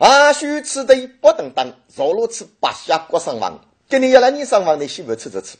啊，许此地不等当，若如此八下国上王，今年要来你上王的媳妇吃着吃。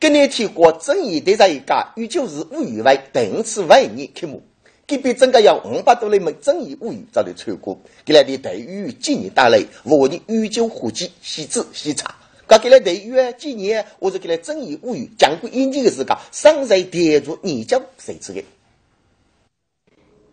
今年提过正义的在一家，与就是五余外，定此为你开幕。隔壁整个有五百多人们正义物语早就穿过，给来的待遇今年带来，我的御酒火鸡喜子喜茶。噶给来待遇，今年我是给来正义物语讲过引进的时候，上在店主你叫谁吃的？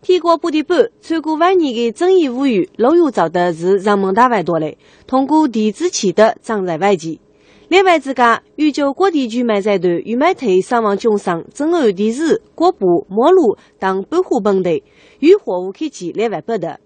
天国八点半穿过万年的正义物语，路远找的是让门大外多嘞，通过地址取得长在外籍。另外，自家预就各地区卖菜团与卖推上网经商，正安地市、国部、马路等百货本地与货物客机另外不得。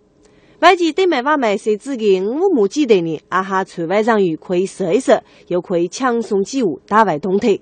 外籍对买外卖甚至给五亩几的呢，阿哈村外上鱼可以说一说，又可以抢送几物大外动态。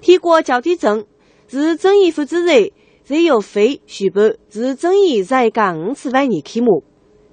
天国交地证是正义负责人，只有费续办是正义在港五次万年开幕。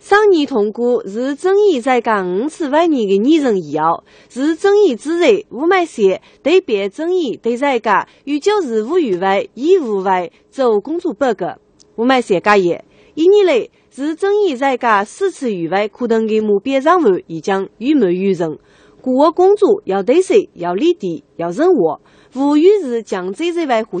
上年通过是正义在港五次万年的拟人以后，是正义之人吴买些对别正义对在家与旧事务以外义务外做工作报告。吴买些家业一年来是正义在家四次与外可等的目标任务已将圆满完成。各个工作要对谁要立地要任务，无疑是将这在外户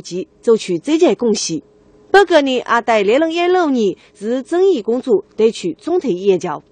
籍做出最佳贡献。报告呢，阿在二零一六年是正义工作得出总体研究。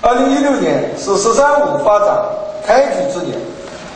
二零一六年是“十三五”发展开局之年，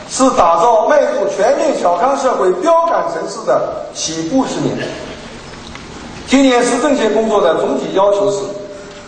是打造迈入全面小康社会标杆城市的起步之年。今年市政协工作的总体要求是：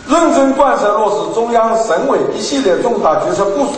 认真贯彻落实中央、省委一系列重大决策部署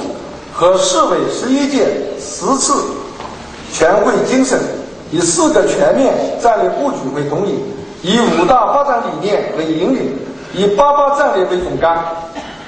和市委十一届十次全会精神。以四个全面战略布局为统领，以五大发展理念为引领，以八八战略为总纲，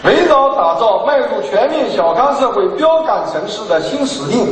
围绕打造迈入全面小康社会标杆城市的新使命，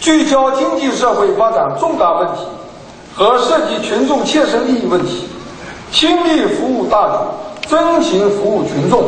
聚焦经济社会发展重大问题和涉及群众切身利益问题，倾力服务大局，真情服务群众，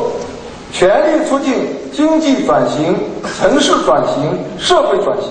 全力促进经济转型、城市转型、社会转型。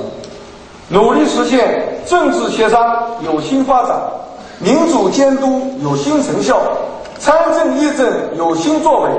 努力实现政治协商有新发展，民主监督有新成效，参政议政有新作为，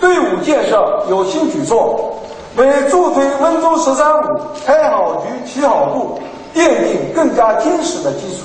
队伍建设有新举措，为助推温州“十三五”开好局、起好路奠定更加坚实的基础。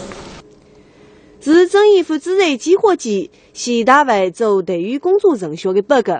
自正义负责人季火基习大伟做对于工作人选的报告。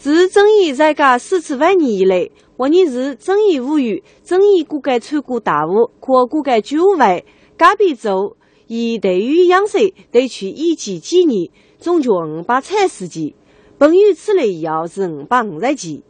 自正义在家四次万年以来。我你是正义无语，正义骨改参过大务，可骨改居务外，隔壁州以对于养生得去一级纪念，总共五百菜十斤。本于此类以后是五百五十斤。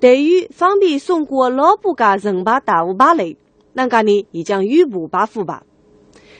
对于方便送过老布家人把大务把类，那个呢已将预部把副把。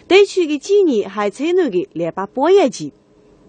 对去的纪念还采纳的两百八十斤。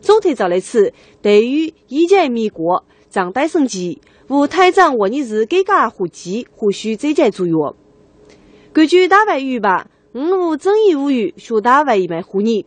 总体上来此，对于一件米国张代升级。吴台长，我你是给家户籍或许再加作用。根据大外语吧，五无正义无语，学大外一枚护你。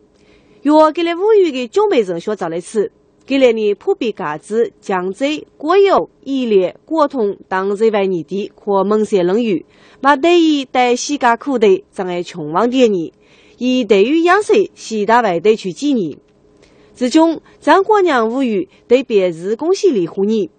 若给了无语的准备人学找来吃，给了你普遍价值江浙、国有、伊犁、国通等在外你地或蒙山冷语，嘛对于带西家苦的障碍穷望点你，以对于养生西大外地区纪念。之中，张国娘无语对别日恭喜你护你。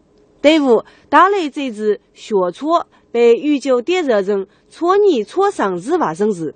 队伍带来这支学车被宇宙点热成错你错上日化城市。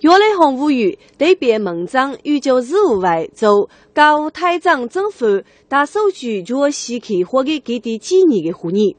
岳雷红无语对别门长宇宙事务外做高台长政府大手举着西客或给给的纪念的护你。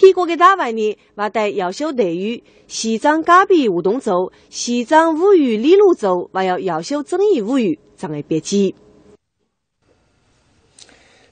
提过的大外呢，还带要求待遇西藏戈壁梧桐州、西藏无语李路州，还要要求正义无语障碍别记。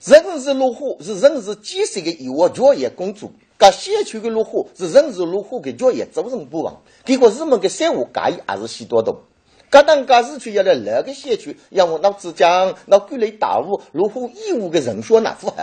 人事入户是人事建设的义务作业工作，各县区的入户是人事入户的作业责任部分。结果，日们的生活介意还是许多多。各当各市区要来哪个县区，要我那只讲那管理大务入户义务的人数那符合。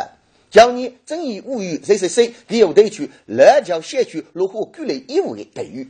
叫你正义无语谁谁谁，给有地区哪条县区入户管理义务的待遇。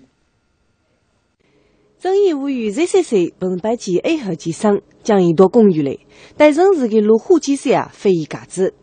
正义无语 ZCC 本班级 A 号机上将一多公寓嘞，但人事的路虎机上啊非一家子。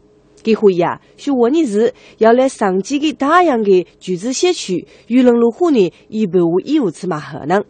给会议啊，说我你是要来上级的大洋的居住小区，舆论路虎呢一般无义务此嘛可能。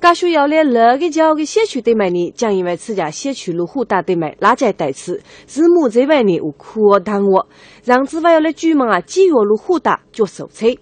噶需要来六个桥的小区对面呢，将因为自家小区路虎大对面拉在带刺，日暮这外呢，我苦耽误，让之外要来居民啊，几月路虎大就受催。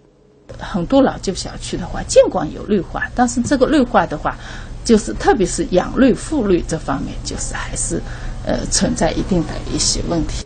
很多老旧小区的话，尽管有绿化，但是这个绿化的话，就是特别是养绿护绿这方面，就是还是呃存在一定的一些问题。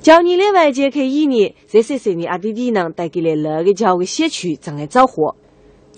叫你的外界可以呢，这些些呢阿弟弟呢带给了那个叫个小区障碍着火。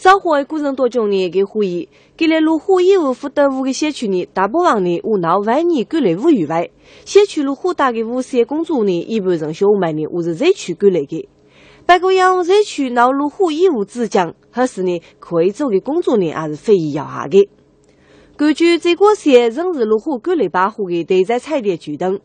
着火的过程当中呢，给回忆，给来路虎业务负责五个小区呢，大部分呢无闹万年管理物以外，小区路虎大的物业工作呢，一般人小我们呢，我是社区管理的。不过要社区闹路虎业务之讲，还是呢可以做的工作呢，还是非议要下的。根据这个县城市路虎管理保护的地在彩电举灯，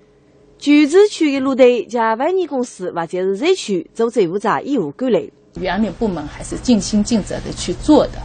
居住区的路队加万年公司或者是社区做这务责业务管理。园林部门还是尽心尽责的去做的，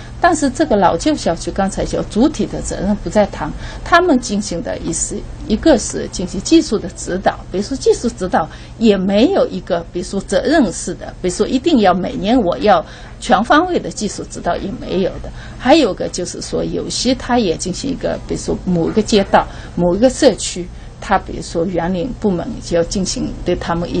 但是这个老旧小区刚才讲主体的责任不在他，他们进行的一是一个是进行技术的指导，比如说技术指导也没有一个，比如说责任式的，比如说一定要每年我要全方位的技术指导也没有的，还有个就是说有些他也进行一个，比如说某一个街道、某一个社区。他比如说园林部门就要进行对他们一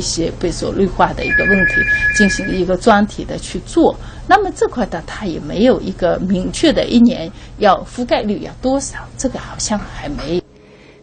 些比如说绿化的一个问题进行一个专题的去做，那么这块的他也没有一个明确的一年要覆盖率要多少，这个好像还没。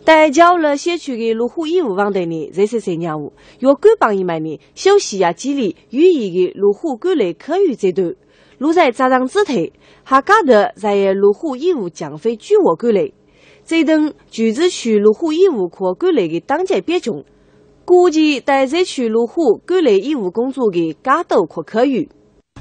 待交了小区的入户业务网队呢，这些三年五要管帮一买呢，小溪呀建立有益的入户管理科学阶段，如在扎上之退，还加的在路虎业务降费巨额管理。这等全市区路虎业务课管理的当级标准，估计在这区路虎管理业务工作的加多可可遇。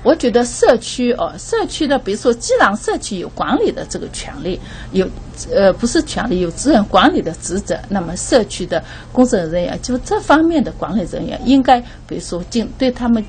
我觉得社区哦，社区的，比如说，既然社区有管理的这个权利，有呃不是权利，有责任管理的职责，那么社区的工作人员就这方面的管理人员，应该比如说进对他们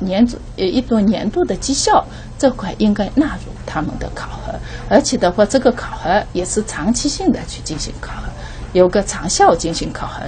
年度呃一段年度的绩效这块应该纳入他们的考核，而且的话，这个考核也是长期性的去进行考核，有个长效进行考核。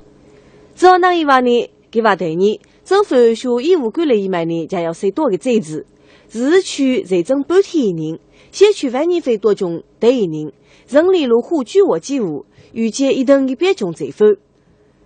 政府学义务管理一万年，将要收多个债子，市区财政补贴一年，小区万年费多种得一年，人力路虎巨额机务，预计一等一百种财富。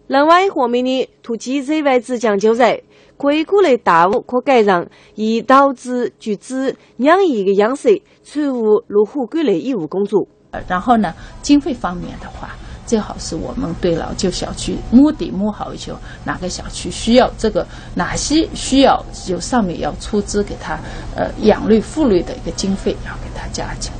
另外一方面呢，突起在外之讲究在，可以鼓励大务可改让，以导致举资两亿的样式，参与路虎管理义务工作。然后呢，经费方面的话。最好是我们对老旧小区摸底摸好以后，哪个小区需要这个，哪些需要就上面要出资给他，呃，养绿护绿的一个经费要给他加强。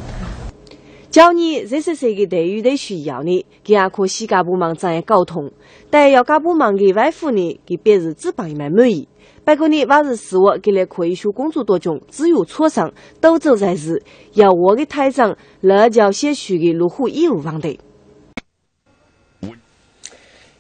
教你这是谁的待遇的需要呢？给阿可西干部忙这样沟通，但要干部门给外户呢，给别人只帮一蛮满意。不过呢，往日是我给了可以学工作当中，只有磋商，都走在是要我的台长乐教小区的路虎业务方队。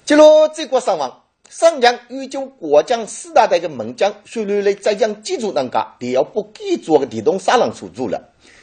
接落这个上网，上将预就国将四大队的门将，虽然来浙江记住人家，也要不给做个电动沙浪车做了。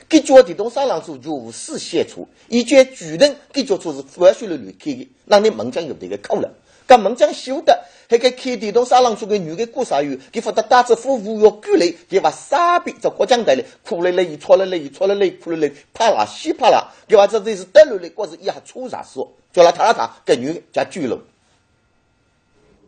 给做电动沙浪车就事先出，一见巨人给做出是富二水的旅开的，那你门将有这个扣了。搿门将晓得，还给开电动沙浪车的女的过啥月，给发的打着服务要鼓励，给把傻逼在过江台里哭了嘞，错了嘞，错了嘞，哭了嘞，啪啦稀啪啦，给话这这是得了嘞，或是一下出啥说，叫他他他，搿女加拘了。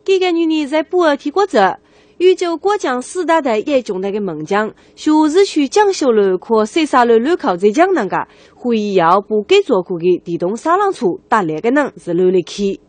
这个女人在博尔提国者，预救过江四大队一中那个门将，学日区江修路和三沙路路口在江那个，会议要不给做过的电动沙浪车打那个人是哪里去？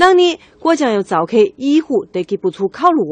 那年过江要召开医护对给不出考虑，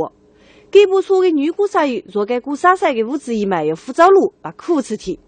给不出的女股啥有若该股啥赛的物资一买要扶走路把苦吃提，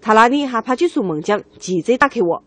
他那里还怕就说门将记者打开我，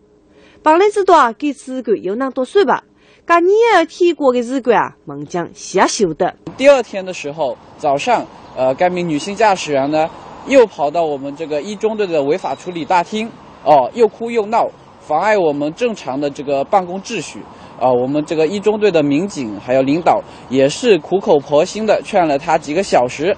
帮你知道给资格有那多水吧？噶你也提过的日管啊，猛将瞎修的。第二天的时候，早上，呃，该名女性驾驶员呢，又跑到我们这个一中队的违法处理大厅，哦，又哭又闹，妨碍我们正常的这个办公秩序。啊，我们这个一中队的民警还有领导也是苦口婆心的劝了他几个小时，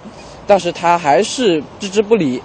但是他还是置之不理。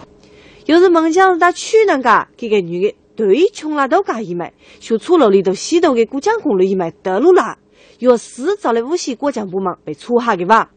要是猛将他去那个这个女的。对穷了都干一买，学初楼里头洗头给过江公路一买得路啦。要是找来无锡过江部门被处下的吧？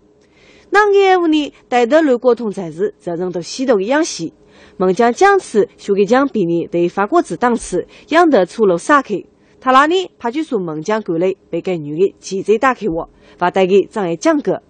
那个屋里带的路过通才是责任都洗头一样洗。孟姜将此修给江边呢，对法国子档次，养得出路撒开。他那里派出所孟姜管理被该女的记者打开我，把带给张爱讲个。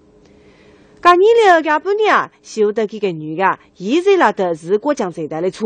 噶你了噶半年啊，修得这个女的一直拿的是过江这带的车。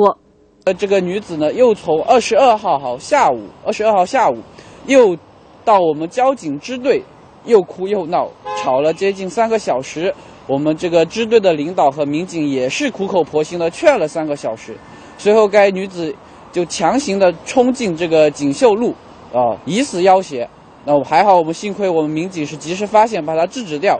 呃，这个女子呢，又从二十二号好下午，二十二号下午，又到我们交警支队，又哭又闹，吵了接近三个小时。我们这个支队的领导和民警也是苦口婆心的劝了三个小时，随后该女子就强行的冲进这个锦绣路，啊，以死要挟。那我还好，我们幸亏我们民警是及时发现，把他制止掉。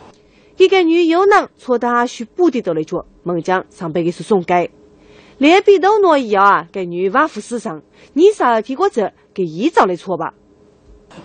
一个女又囊戳得阿许补的到了脚，孟江上辈给是送改。连比都诺一啊，该女万夫死伤，你啥提过这给依照的错吧？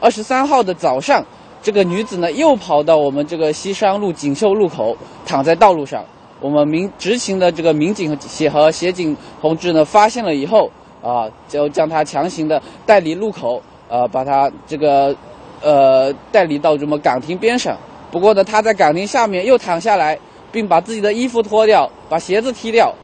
二十三号的早上。这个女子呢，又跑到我们这个西山路锦绣路口，躺在道路上。我们民执勤的这个民警协和协警同志呢，发现了以后啊，就将她强行的带离路口，呃，把她这个呃带离到这么岗亭边上。不过呢，她在岗亭下面又躺下来，并把自己的衣服脱掉，把鞋子踢掉。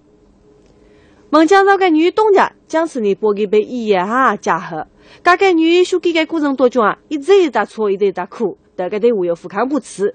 孟江那个女东家将是你拨给被一夜哈加贺。噶个女修改个过程多久啊？一直一打错，一直一打苦，大概对我有富康不吃。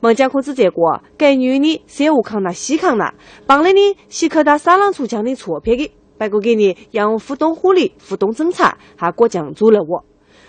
孟姜控制结果，该女呢先无抗那西抗那，帮来呢西克达沙朗出将的错骗的，白过给你让互动护理、互动侦查，还过江做了我。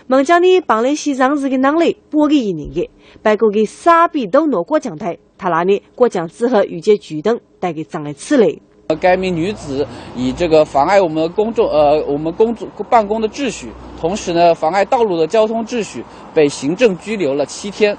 孟姜呢帮了西藏日的囊里拨给一年的，白过给傻逼都挪过江台，他那里过江之后遇见举动，带给障碍此类。该名女子以这个妨碍我们公众呃我们工作办公的秩序，同时呢妨碍道路的交通秩序，被行政拘留了七天。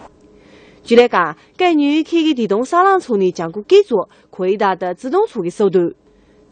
据了解，该女开的电动三轮车呢，经过改装，可以达到自动车的手段，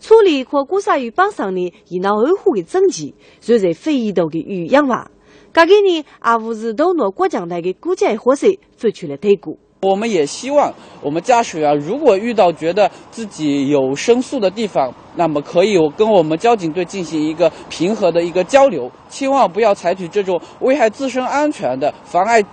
处理和鼓刹与帮上呢一脑二虎的整齐，然在非移动的雨氧化。这个呢，阿五日都拿过江台的估计货色做出了对估。我们也希望我们驾驶员如果遇到觉得自己有申诉的地方，那么可以跟我们交警队进行一个平和的一个交流，千万不要采取这种危害自身安全的、妨碍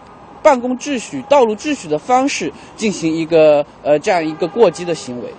办公秩序、道路秩序的方式进行一个呃这样一个过激的行为。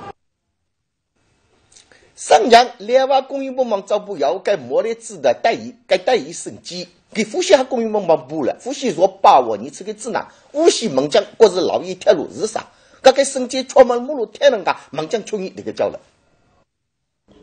沈阳联华公益部门招募要该莫列子的代议，该代议升级。给呼吸哈公益帮忙补了，呼吸说把握你这个指南，无锡孟江国是老一铁路是啥？搿个升级出门目录太能干，孟江求你那个叫了。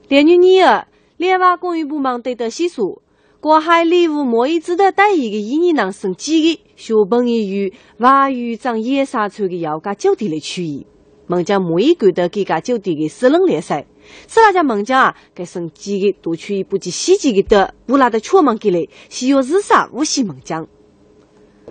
连女女儿，联华公益部门得到细数，国海礼物贸易值得待遇的一年能升级的，学本业与外语长野沙村的要价酒店的区域，孟江贸易馆的这家酒店的私人联赛。是那家孟江啊，该升级的夺取一部及细节的不拉的全门给来，需要日杀无锡孟江。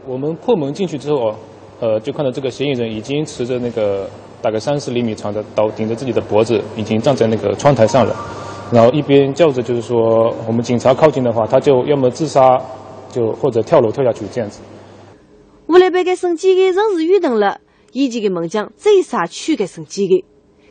我们破门进去之后，呃，就看到这个嫌疑人已经持着那个大概三十厘米长的刀，顶着自己的脖子，已经站在那个窗台上了。然后一边叫着，就是说我们警察靠近的话，他就要么自杀，就或者跳楼跳下去这样子。为了被该升级的人是遇等了，以及给门将再杀去该升级的。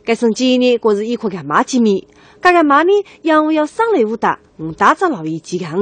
该生几呢？果是一块干妈几米，干干妈呢？养要上来武大，嗯，大长老一几看，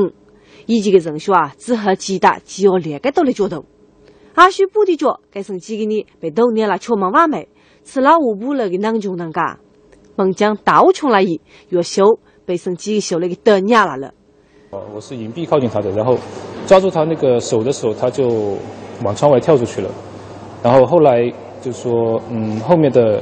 以前的人说啊，只和几大几要两个都来脚头。阿许补的脚，该生几个呢？被多年了敲门外卖，吃了五步了个囊穷囊嘎。孟江倒穷了一，越修被生几个修了个得娘了了。哦，我是隐蔽靠近他的，然后抓住他那个手的时候，他就往窗外跳出去了。然后后来就说，嗯，后面的。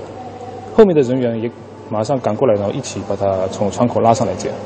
后面的人员也马上赶过来，然后一起把他从窗口拉上来。这样，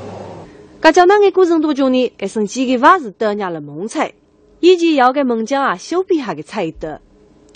噶叫那个过程多久呢？该生几个娃是得伢了蒙彩，以及要给孟江啊修比下个彩的。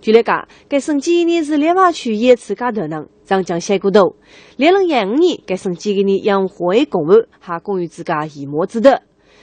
据了解，该生几年是莲花区野池噶的人，长江峡谷头。两零一五年，该生几个年养活的公务，还公寓自家一模之德。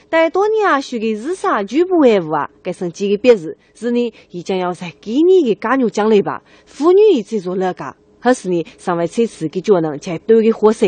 但多年啊，许个日杀拒不为伍啊，该生几个表示是呢，已将要在给你的加入奖励吧，妇女一起做那个。可是呢，上外测试给脚能才多的货色。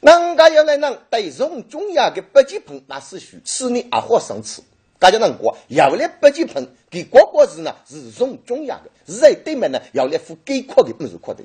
人家要来人对用中药的北极盆那是虚，吃呢也好生吃。大家能过要来北极盆给国国是呢是用中药的，是在对面呢要来付给阔的不是阔的。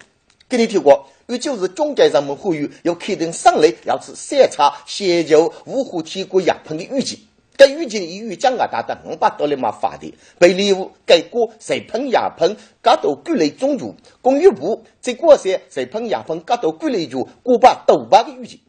给你听过，有就是中介人们呼吁要开灯上来要吃三叉、鲜酒、五虎铁锅、药盆的预计。该预计已与江亚达的五百多里马发的，被利物该国谁喷亚喷，加到各类种族，工业部在过些谁喷亚喷，加到各类族过百多百个预计。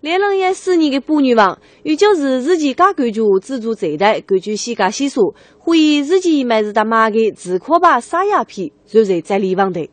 两人一四年的妇女王，与就是自己家感觉自助这代根据西家细说，怀疑自己买是他妈的自可把沙鸦片，然后在离网的。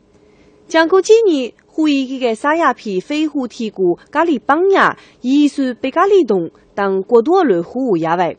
讲过几年。怀疑这个沙鸦片飞虎天过咖喱绑牙，疑似被咖喱冻当过多类货物压外。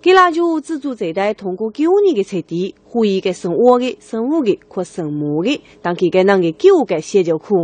给那就自助这代通过九年的测地，怀疑个生活的、生物的、或生物的，当给个那个九个写就可。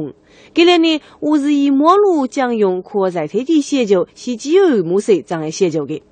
给了呢，我是以马路将用可在特地写就，是基于木色障碍写就的。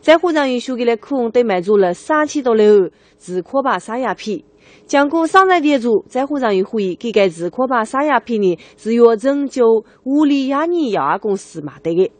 在火上又修给了可得卖出了三千多楼，自可把沙鸦皮。江古商在店主在火上又怀疑，给个自可把沙鸦皮呢是由拯救乌里亚尼药公司买的的。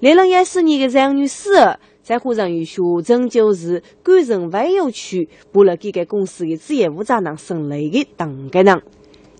二零一四年的长女死儿，在火上又说拯救是感人外邮区拨了给个公司的职业负责人省内的当个人。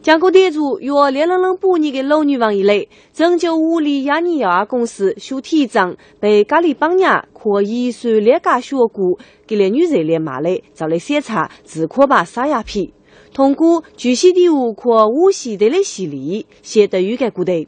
江古店主约二零零八年的老女王一类，拯救乌里亚尼药业公司修体长被咖喱绑架，可以算两家血骨。给了女人连骂嘞，找来检查，只可把沙鸦皮。通过巨细的物可无锡的的洗礼，写得有个古代。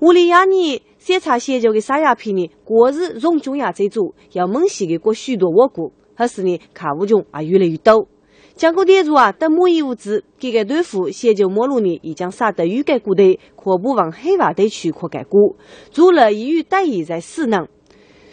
乌里亚尼检查写就的沙鸦皮呢，过日从中亚这组，要猛细的过许多我国，可是呢，看不中啊，越来越多。江古店主啊，等某一物资，给个对付先就马路呢，已将撒得有个古代，可不往黑瓦地区扩改过，做了一语待义在死能，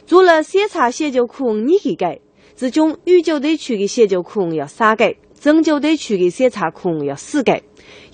做了检查写就可你去改。自中宇宙地区的写就可要三改，拯救地区的检查可要四改，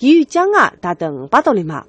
与江啊达到五百多里马。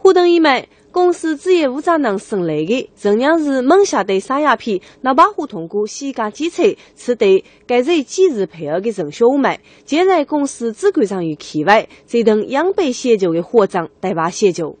互动一枚，公司职业负责人送来的陈娘是猛下的沙鸦皮，那把火通过细家检测，是对该人及时配合的陈小梅，建在公司主管上与企外，这等养被写就的货长带把写就。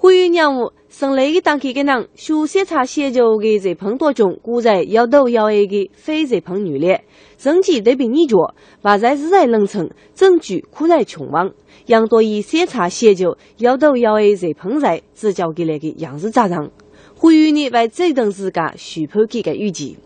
呼吁任务。生来的当地的人，学检查写就的在碰多中，古在要头要矮的非在碰女劣，成绩对比你弱，或在日在冷城，证据苦在穷网，杨多以检查写就要头要矮热碰在只交给那个样式咋样？呼吁你为这段时间续判给个预计。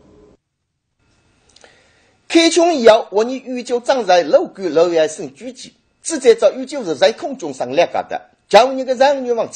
开枪以后，我你宇宙长在楼管楼外生狙击，直接找宇宙是在空中上两个的，叫你个让女王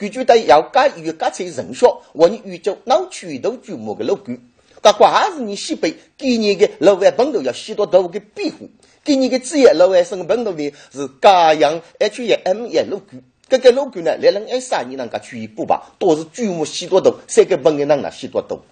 吃。根据对要改与改成人说，我你宇宙脑区都注目的老狗，但还是你西北今年的老外本头要许多多个庇护，给你的职业老外生本头呢是家养 H 一 M 一老狗，这个老狗呢，来人爱啥你能够去一步吧，都是注目许多多，三个本的人呢许多多。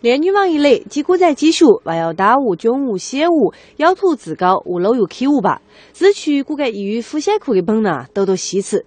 连女王一来，结果在继续，还要大雾、中雾、小雾，要图自高，五楼又起雾吧，只取骨个医院妇产科的本呢，都都稀吃。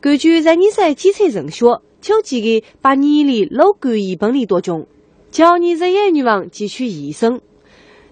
根据在你在检测人学，秋季的把你的老骨一本里多种，叫你在眼女王汲取医生。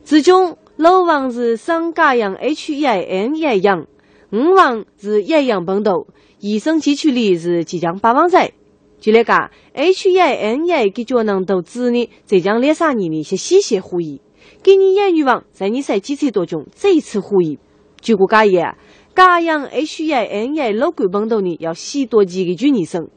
这种老王是生家养 H 一 N 一养，五王是一养本头，医生汲取的是即将八王仔。就那个 H 一 N 一给脚能都子呢，浙江两三年的些细些护疑，给你眼女王在你在检测多种再次护疑，结果假也。家养 H 一 N 一老骨本头呢，要洗多几个菌医生。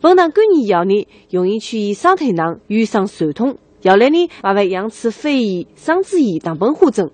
本当管你要呢，用于去上腿囊、遇上酸痛，要来呢，娃娃养吃肥医、桑子炎当本护症。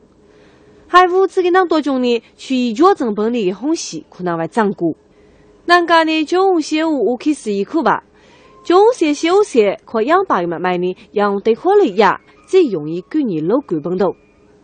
还无此个囊多种呢，去矫正本里的红细，可能会长骨。南家呢，中小五可以试一口吧。中小小些可养白嘛买呢，养对可类牙，最容易管你老骨本头。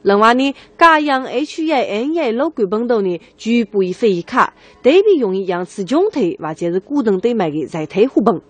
另外呢，家养 H 一 N 一老骨本头呢，局部一肥一卡，特别容易养出肿腿或者是骨头对脉的在退化本。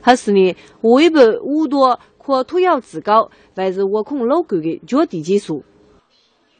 还是呢，胃部五多或土窑自高，还是挖空老骨的较低技术。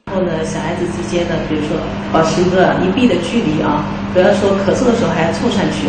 然后呢，小孩子之间呢，比如说保持一个一臂的距离啊，不要说咳嗽的时候还要凑上去。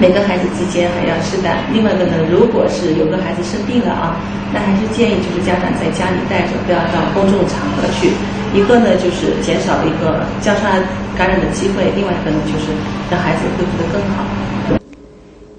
每个孩子之间还要适当。另外一个呢，如果是有个孩子生病了啊，那还是建议就是家长在家里带着，不要到公众场合去。一个呢就是减少一个交叉感染的机会，另外一个呢就是让孩子恢复的更好。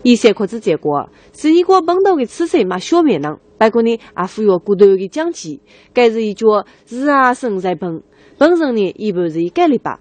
一些可知结果是一个本头的吃色嘛小面囊，不过呢啊服药骨头的讲解，该是一脚日啊生在本，本身呢一般是一个礼拜。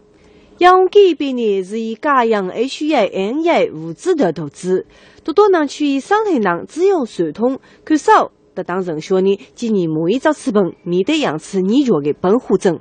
养鸡百年是以家养 H 一 N 一物质的投资，多多能去以生态能只有传统看少得当人小人建议每一早吃本面对养吃泥脚的本户症。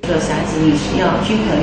这小孩子饮食要均衡，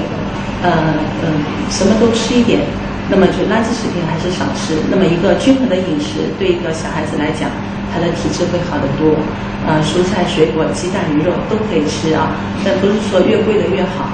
呃嗯，什么都吃一点，那么就垃圾食品还是少吃。那么一个均衡的饮食对一个小孩子来讲，他的体质会好得多。呃，蔬菜、水果、鸡蛋、鱼肉都可以吃啊，但不是说越贵的越好。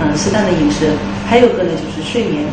嗯，适当的饮食，还有个呢就是睡眠，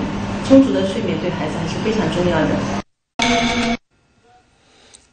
充足的睡眠对孩子还是非常重要的。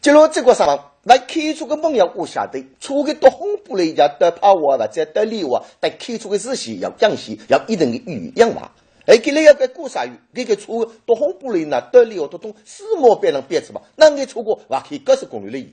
接落这个上网，来开出个梦要我晓得，出个多红布雷要得怕我或者得理我，但开出个事情要讲细，要一定的语养娃。哎，给你要个过啥语？给个出多红布雷呢？得理我都懂，四毛别人别吃嘛？那你出过还可以各式公里了。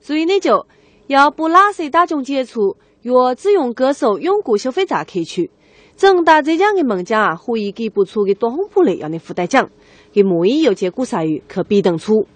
所以呢，就要把垃圾大众接触。若只用歌手永固消费闸开去，正大浙江的门将啊，可以给不出的多红布雷要你附带奖，给满意有结果啥鱼可必等出。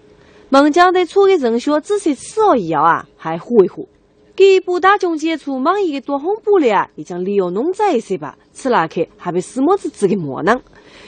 门将对出的人选仔细吃了以后啊，还唬一唬。给不大众接触满意的多红布雷啊，已经利用弄在一些吧，吃拉开还被死么子子给磨囊。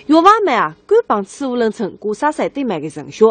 若外卖啊，敢帮吃无人称过啥赛对买的人选，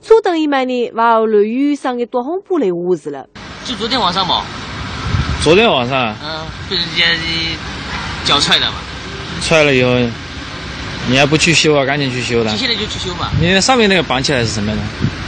初等一买呢，娃儿雷雨上的多红布雷无事了。就昨天晚上嘛。昨天晚上，嗯，被人家脚踹的嘛，踹了以后，你还不去修啊？赶紧去修的。你现在就去修嘛。你那上面那个绑起来是什么的？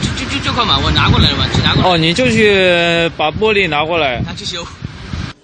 就就就这块嘛，我拿过来了嘛，去拿过来。哦，你就去把玻璃拿过来。拿去修。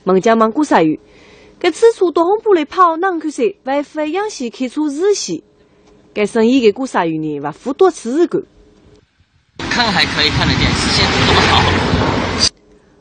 孟家忙过啥鱼？该此处多红布雷跑，哪看谁？外敷氧气开出日系。该生意给过啥鱼呢？把付多次日干。看还可以看得见，视线不怎么好。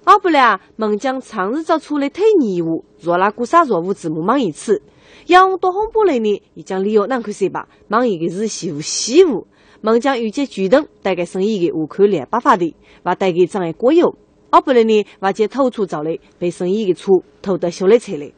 后不然，孟将长日早出来推泥物，若那古啥若无字幕忙一次，用多红布雷呢？已将利用难看些吧？忙一个是西物西物，孟将遇见举动，带给生意的无可怜办法的，话带给障碍国有。后不然呢？话接投出走来，被生意的出投得修来车来。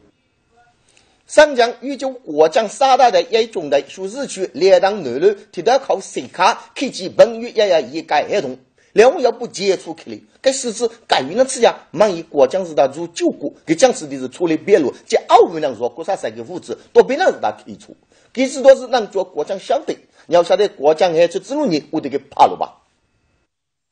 上将预就过江三大的一种的数字区两当南路，提到靠谁卡，开启本月也要一改合同。两位要不接触去了，该狮子该云的吃家，满意过江是他入九国，给江师的是出来别路，这奥运量说国啥三个物质，都别人是他推出，给知道是让叫国江晓得，你要晓得国江还出这种人，我得给怕了吧。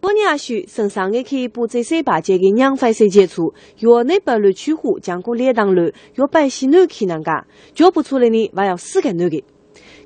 过年许身上也可以把这些八戒的两块水接触，若那白路取火，将过列当路，若白西南去人家，叫不出来呢，还要死个那个。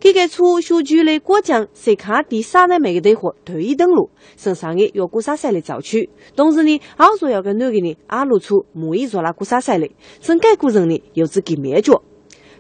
这个初学区的过江，谁看第三的每个队伙都一登陆，身上的要过啥赛的造区，同时呢，二说要跟那个呢，二路出木一做那过啥赛的，整改古人呢，又是给灭绝。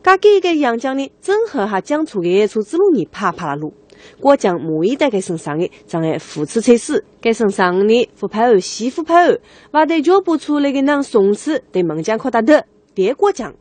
噶给个杨江呢，整合下讲出个出之路呢，爬爬路，过江木一带给身上的，障碍扶持测试，给身上的副牌儿、西副牌儿，挖得脚不出那个能松弛，对孟江可打的，跌过江。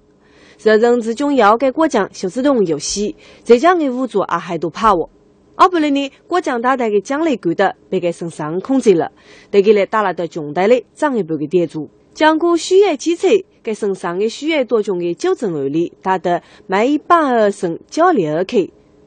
热人之中要给果酱修自动游戏，浙江的五族啊还都怕我。而不然呢，果酱大带的奖励够的，被给身上控制了，得给来打了的穷带的涨一半的店主，将过血液检测，给身上的血液多种的纠正案例，打得每八二升交两二克。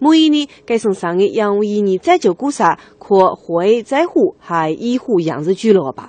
每一年给身上的养护一年再就过啥，可会在乎还医护养殖俱乐部。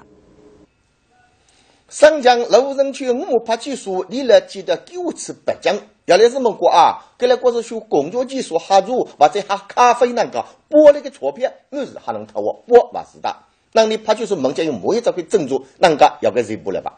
上江楼人区五拍技术立了记得九次颁奖，原来是么个啊？给来过是学工作技术哈入或者哈咖啡那个玻璃的钞票，我是还能投我，我不是的。那你拍技术孟家有没有这块珍珠，那个要给谁补了吧？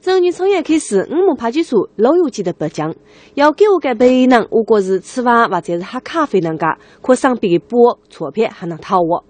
从年创业开始，五木拍技术老有记得颁奖，要给我个背囊，我国是吃饭或者是喝咖啡那个，可上边的拨钞票还能掏我。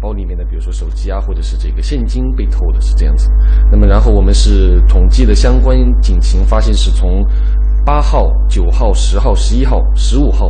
包里面的，比如说手机啊，或者是这个现金被偷的，是这样子。那么，然后我们是统计的相关警情，发现是从八号、九号、十号、十一号、十五号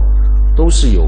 都是有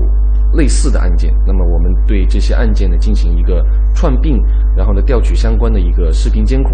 类似的案件。那么，我们对这些案件呢进行一个串并，然后呢调取相关的一个视频监控，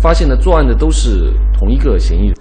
发现呢作案的都是同一个嫌疑人。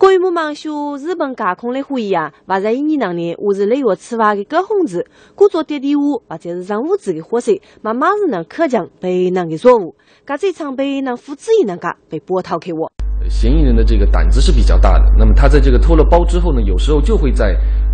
关于我们学日本架空的会议啊，或者一年当年我是累月吃饭的高红子，故作跌地舞，或者是上物质的货色，妈妈是能可将被人的错误，噶这场被人复制一那个被波涛给我。嫌疑人的这个胆子是比较大的，那么他在这个偷了包之后呢，有时候就会在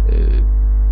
呃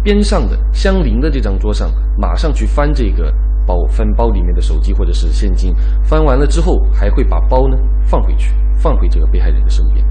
边上的相邻的这张桌上，马上去翻这个包，翻包里面的手机或者是现金，翻完了之后还会把包呢放回去，放回这个被害人的身边。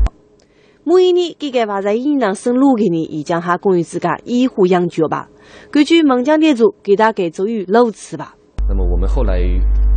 每一年给个娃在营养生路的人，已将哈关于自家医护养脚吧。根据孟江店主给大家做于六次吧。那么我们后来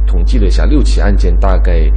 统计了一下，六起案件大概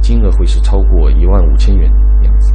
金额会是超过一万五千元样子。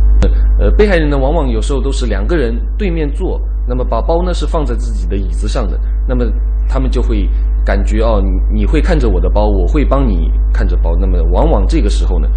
呃，被害人呢，往往有时候都是两个人对面坐，那么把包呢是放在自己的椅子上的，那么他们就会感觉哦，你你会看着我的包，我会帮你看着包，那么往往这个时候呢，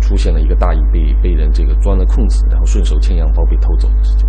出现了一个大意，被被人这个钻了空子，然后顺手牵羊，包被偷走的事情。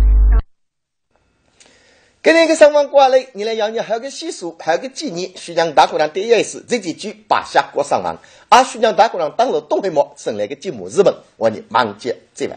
今年个上访过来，你来养你还有个习俗，还有个纪念。徐江大姑娘第一次这几句八下过上访，而徐江大姑娘当了东黑幕，生来个节目日本，我你忙接这位。